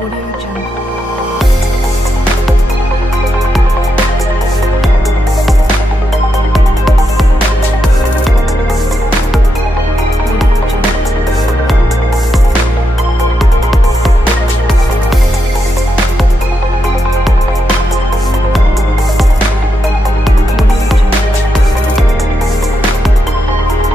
Audio Jungle.